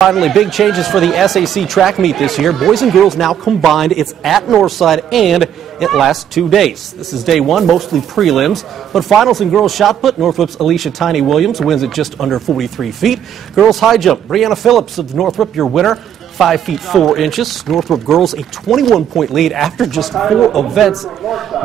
Finally, big changes for the SAC track meet this year. Boys and girls now combined. It's at Northside and it lasts two days. This is day one, mostly prelims, but finals in girls shot put. Northrop's Alicia Tiny Williams wins at just under 43 feet. Girls high jump, Brianna Phillips of Northrop, your winner. 5 feet 4 inches. Northrop girls a 21 point lead after just four events.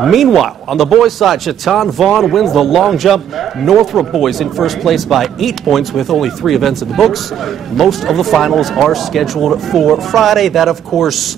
Meanwhile, on the boys' side, Shatan Vaughn wins the long jump. Northrop boys in first place by 8 points with only three events in the books. Most of the finals are scheduled for Friday. That, of course,